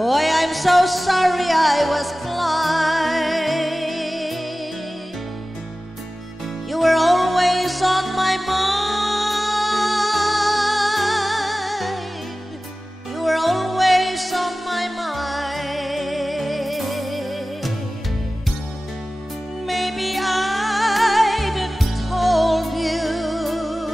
boy, I'm so sorry I was blind.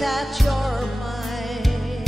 That you're mine.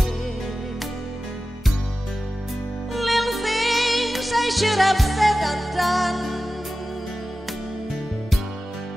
Little things I should have said and done.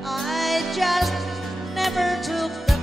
I just never took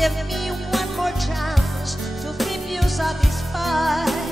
Give me, one more chance to keep you satisfied.